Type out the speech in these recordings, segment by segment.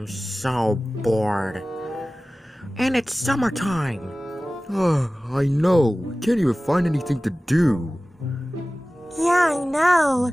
I am so bored. And it's summertime. Ah, I know. Can't even find anything to do. Yeah, I know.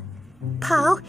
Po,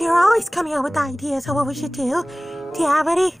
you're always coming up with ideas of what we should do. Do you have any?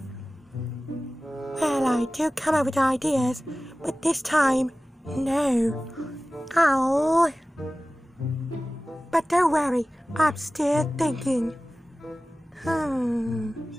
Well, I do come up with ideas, but this time, no. Ow. But don't worry, I'm still thinking. Hmm.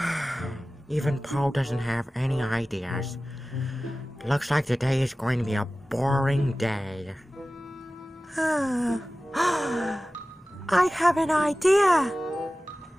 Even Po doesn't have any ideas. Looks like today is going to be a boring day. Ah. I have an idea.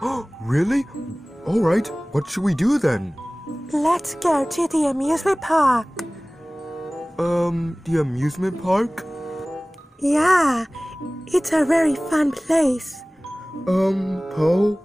Oh, really? Alright, what should we do then? Let's go to the amusement park. Um, the amusement park? Yeah, it's a very fun place. Um, Po?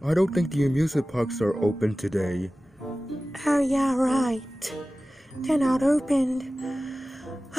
I don't think the amusement parks are open today. Oh, yeah, right. They're not opened.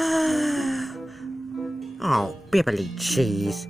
oh, bibbly cheese.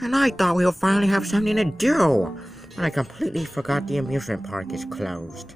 And I thought we would finally have something to do. I completely forgot the amusement park is closed.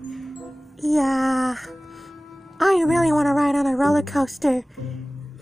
Yeah. I really want to ride on a roller coaster.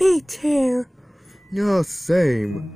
Me too. Yeah, same.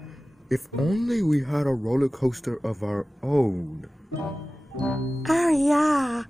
If only we had a roller coaster of our own. Oh, yeah.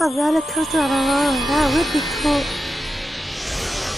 A roller coaster of our own. That would be cool.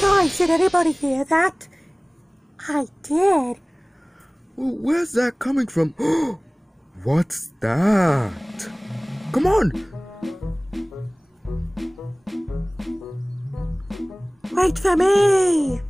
Guys, did anybody hear that? I did. Where's that coming from? What's that? Come on! Wait for me!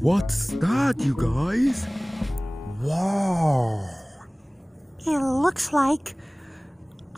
What's that, you guys? Whoa! It looks like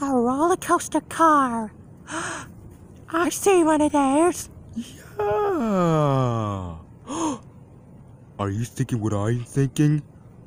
a roller coaster car. I see one of those. Yeah. Are you thinking what I'm thinking?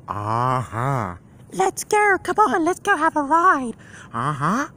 Uh huh. Let's go. Come on, let's go have a ride. Uh huh.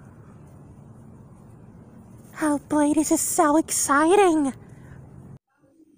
Oh boy, this is so exciting.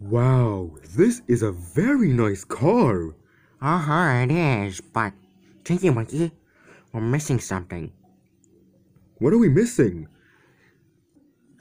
Wow, this is a very nice car. Uh huh, it is, but Tinky Winky, we're missing something. What are we missing?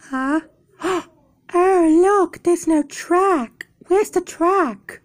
Huh? oh, look, there's no track. Where's the track?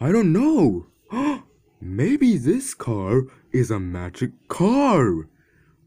I don't know. Maybe this car is a magic car.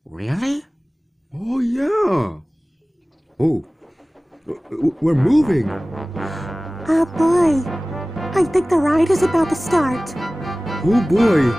Really? Oh, yeah. Oh, we're moving. Oh boy. I think the ride is about to start. Oh boy.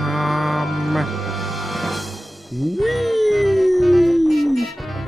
Um. Whee!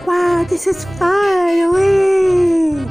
Wow, this is fun. Whee!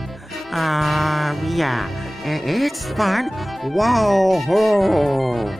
Uh, yeah. It's fun. Whoa!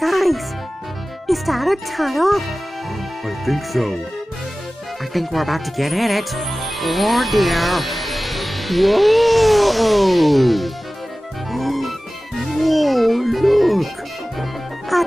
Guys, is that a tunnel? I think so. I think we're about to get in it. Oh dear. Whoa! Whoa,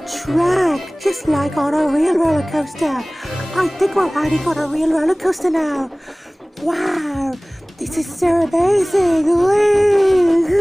track, just like on a real roller coaster. I think we're riding on a real roller coaster now. Wow, this is so amazing. Whee!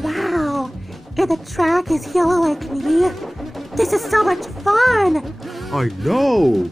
wow, and the track is yellow like me. This is so much fun. I know.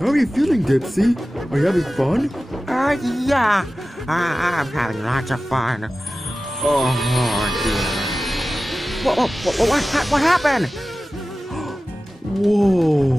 How are you feeling, Dipsy? Are you having fun? Uh, yeah. Uh, I'm having lots of fun. Oh, dear. What, what, what, what, what happened? Whoa!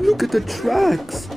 Look at the tracks.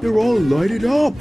They're all lighted up.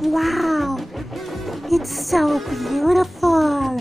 Wow, it's so beautiful.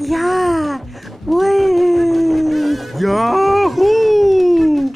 Yeah, whee! Yahoo!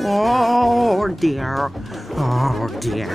Oh, dear. Oh, dear.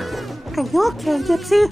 Are you okay, Dipsy?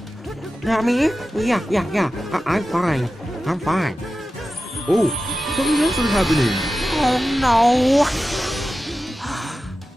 Yeah, me? Yeah, yeah, yeah. I- I'm fine. I'm fine. Oh, something else is happening. Oh, no.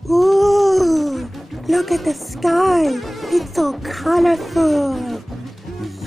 Ooh, look at the sky. It's so colorful.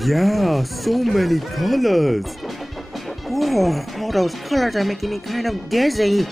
Yeah, so many colors. Oh, all those colors are making me kind of dizzy.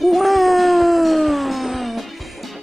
Wow!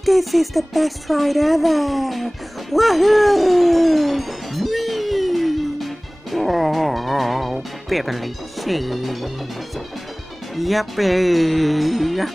This is the best ride ever. Woohoo! Whee! Oh, bibbly cheese. Yippee! Eh.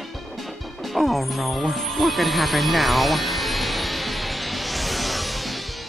Oh no, what could happen now?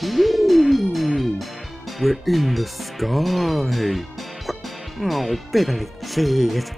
Ooh, we're in the sky. Oh, Bibbly Cheese.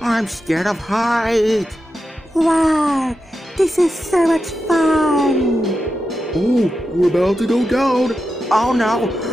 I'm scared of heights. Wow, this is so much fun! Oh, we're about to go down. Oh no!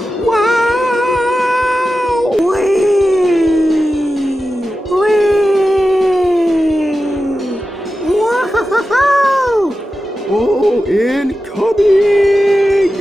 Oh, incoming!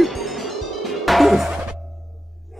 Oof.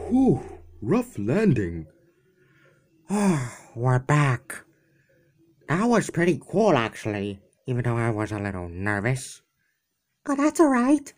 Whew, rough landing. Oh, we're back. That was pretty cool, actually, even though I was a little nervous. Oh, that's alright.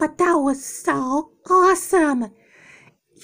But that was so awesome!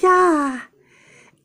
Yeah!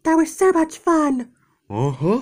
That was so much fun! Uh huh.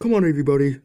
Come on, everybody.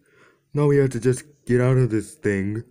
Now we have to just get out of this thing.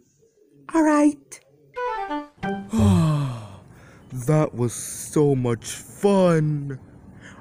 Alright. That was so much fun.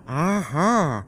Uh huh.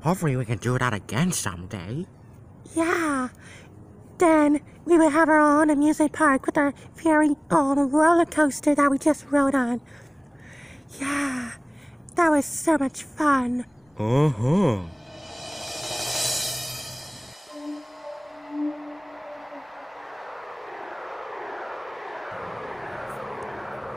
Hopefully, we can do that again someday. Yeah. Then we will have our own amusement park with our very own roller coaster that we just rode on. Yeah. That was so much fun. Uh